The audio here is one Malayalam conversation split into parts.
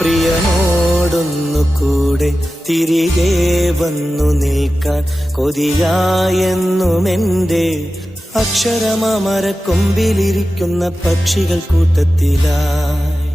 പ്രിയനോടൊന്നു കൂടെ തിരികെ വന്നു നിൽക്കാൻ കൊതിയായെന്നുമെന്റെ അക്ഷരമര കൊമ്പിലിരിക്കുന്ന പക്ഷികൾ കൂട്ടത്തിലായി.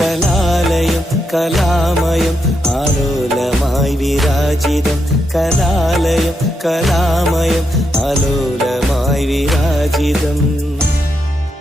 കലാലയം കലാമയം ആലോലമായി വിരാജിതം. കലാലയം കലാമയം ആലോലമായി വിരാജിതം.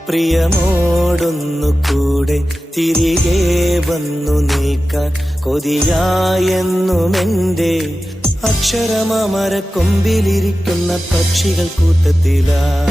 പ്രിയമോടൊന്നു കൂടെ തിരികെ വന്നു നീക്കാൻ കൊതിയായെന്നുമെന്റെ അക്ഷരമര കൊമ്പിലിരിക്കുന്ന പക്ഷികൾ കൂട്ടത്തിലാ.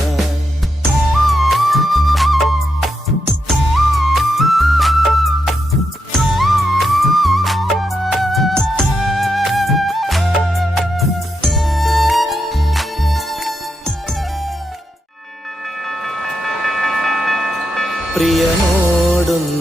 പ്രിയനോടൊന്നു